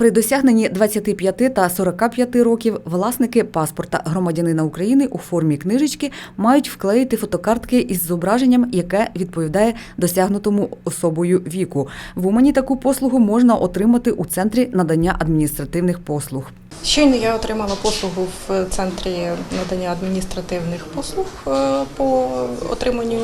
При досягненні 25 та 45 років власники паспорта громадянина України у формі книжечки мають вклеїти фотокартки із зображенням, яке відповідає досягнутому особою віку. В Умані таку послугу можна отримати у центрі надання адміністративних послуг. Щойно я отримала послугу в центрі надання адміністративних послуг е, по отриманню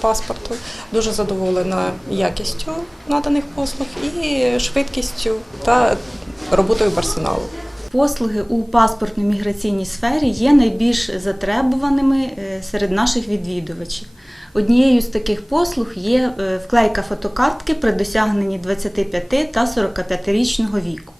паспорту. Дуже задоволена якістю наданих послуг і швидкістю та роботою персоналу. Послуги у паспортно-міграційній сфері є найбільш затребуваними е, серед наших відвідувачів. Однією з таких послуг є е, вклейка фотокартки при досягненні 25 та 45-річного віку.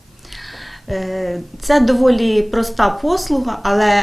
Е, Це доволі проста послуга, але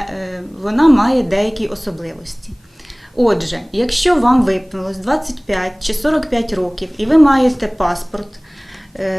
вона має деякі особливості. Отже, якщо вам виповнилось 25 чи 45 років і ви маєте паспорт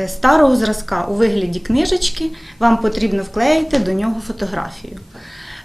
старого зразка у вигляді книжечки, вам потрібно вклеїти до нього фотографію.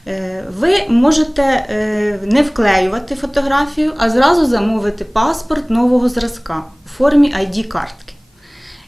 Е, Ви можете е, не вклеювати фотографію, а зразу замовити паспорт нового зразка у формі ID-картки.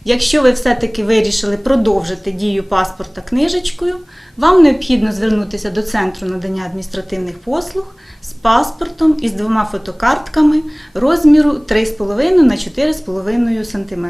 Якщо ви все-таки вирішили продовжити дію паспорта книжечкою, вам необхідно звернутися до центру надання адміністративних послуг з паспортом із двома фотокартками розміру 3,5 на 4,5 см.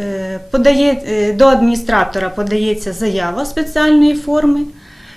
Е, Подає, е, до адміністратора подається заява спеціальної форми.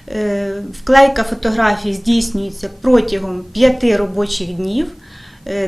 Е, Вклейка фотографії здійснюється протягом 5 робочих днів.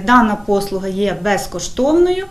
Дана послуга є безкоштовною.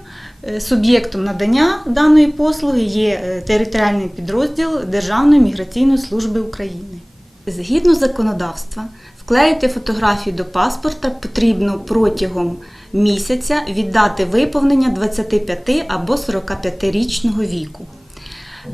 Суб'єктом надання даної послуги є територіальний підрозділ Державної міграційної служби України. Згідно законодавства, вклеїти фотографію до паспорта потрібно протягом місяця від дати виповнення 25 або 45-річного віку.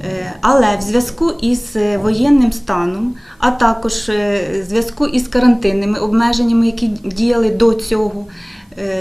Е, Але в зв'язку із е, воєнним станом, а також е, в зв'язку із карантинними обмеженнями, які діяли до цього,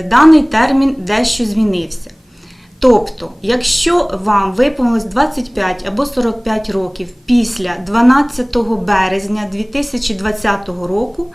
даний термін дещо змінився. Тобто, якщо вам виповнилось 25 або 45 років після 12 березня 2020 року,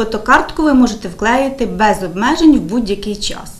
фотокартку ви можете вклеїти без обмежень в будь-який час.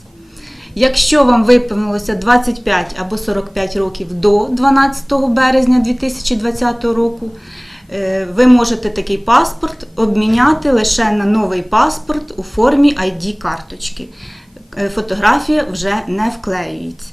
Якщо вам виповнилося 25 або 45 років до 12 березня 2020 року, е, ви можете такий паспорт обміняти лише на новий паспорт у формі ID-карточки. Е, Фотографія вже не вклеюється.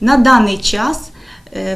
На даний час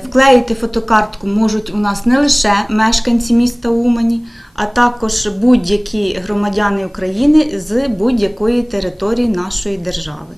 вклеїти фотокартку можуть у нас не лише мешканці міста Умані, а також будь-які громадяни України з будь-якої території нашої держави.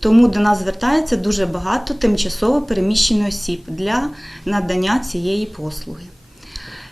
Тому до нас звертається дуже багато тимчасово переміщених осіб для надання цієї послуги.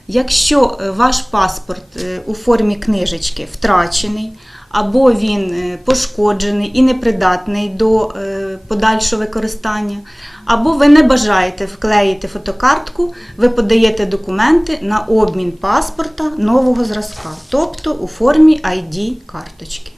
Якщо е, ваш паспорт е, у формі книжечки втрачений, або він е, пошкоджений і непридатний до е, подальшого використання, або ви не бажаєте вклеїти фотокартку, ви подаєте документи на обмін паспорта нового зразка, тобто у формі ID-карточки.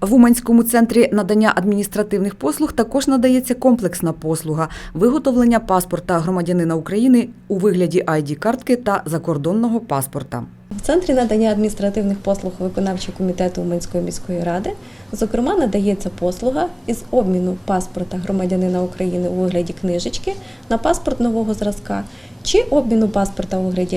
В Уманському центрі надання адміністративних послуг також надається комплексна послуга виготовлення паспорта громадянина України у вигляді ID-картки та закордонного паспорта. Центрі надання адміністративних послуг виконавчого комітету Уманської міської ради, зокрема, надається послуга із обміну паспорта громадянина України у вигляді книжечки на паспорт нового зразка, чи обміну паспорта у вигляді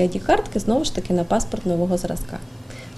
ID-картки знову ж таки на паспорт нового зразка.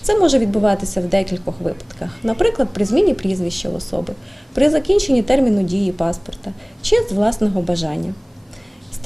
Це може відбуватися в декількох випадках, наприклад, при зміні прізвища особи, при закінченні терміну дії паспорта чи з власного бажання.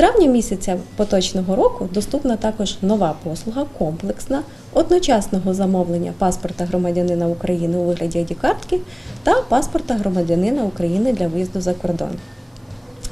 З травня місяця поточного року доступна також нова послуга комплексна одночасного замовлення паспорта громадянина України у вигляді ID-картки та паспорта громадянина України для виїзду за кордон.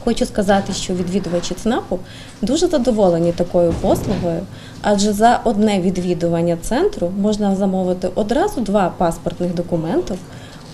Хочу сказати, що відвідувачі ЦНАПу дуже задоволені такою послугою, адже за одне відвідування центру можна замовити одразу два паспортних документи,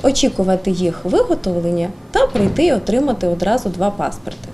очікувати їх виготовлення та прийти і отримати одразу два паспорти.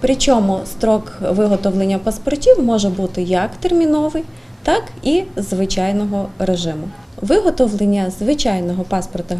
Причому строк виготовлення паспортів може бути як терміновий, так і звичайного режиму. Виготовлення звичайного паспорта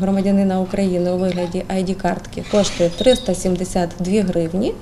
громадянина України у вигляді ID-картки коштує 372 гривні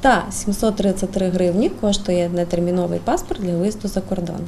та 733 гривні коштує нетерміновий паспорт для виїзду за кордон.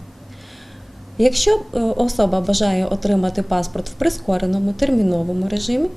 Якщо е, особа бажає отримати паспорт в прискореному терміновому режимі,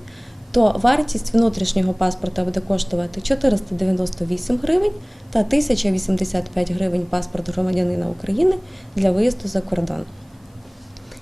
то вартість внутрішнього паспорта буде коштувати 498 гривень та 1085 гривень паспорт громадянина України для виїзду за кордон.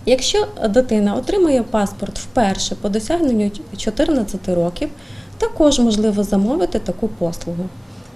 Якщо дитина отримує паспорт вперше по досягненню 14 років, також можливо замовити таку послугу.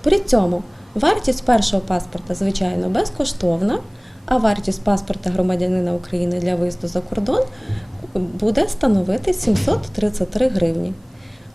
При цьому вартість першого паспорта, звичайно, безкоштовна, а вартість паспорта громадянина України для виїзду за кордон буде становити 733 гривні.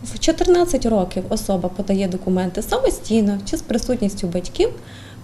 В 14 років особа подає документи самостійно чи з присутністю батьків.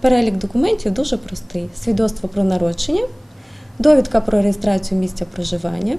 Перелік документів дуже простий: свідоцтво про народження, довідка про реєстрацію місця проживання.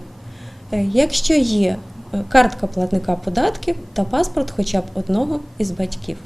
Е, Якщо є е, картка платника податків та паспорт хоча б одного із батьків.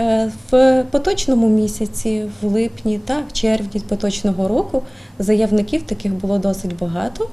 Е, В поточному місяці, в липні та в червні поточного року заявників таких було досить багато.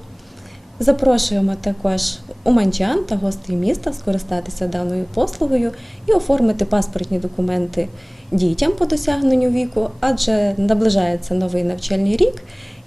Запрошуємо також уманчан та гостей міста скористатися даною послугою і оформити паспортні документи дітям по досягненню віку, адже наближається новий навчальний рік,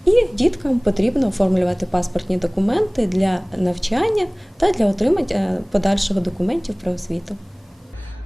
і діткам потрібно оформлювати паспортні документи для навчання та для отримання е, подальшого документів про освіту.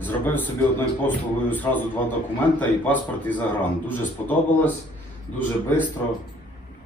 Зробив собі одною послугою одразу два документи, і паспорт, і загран. Дуже сподобалось, дуже швидко.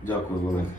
Дякую, велике.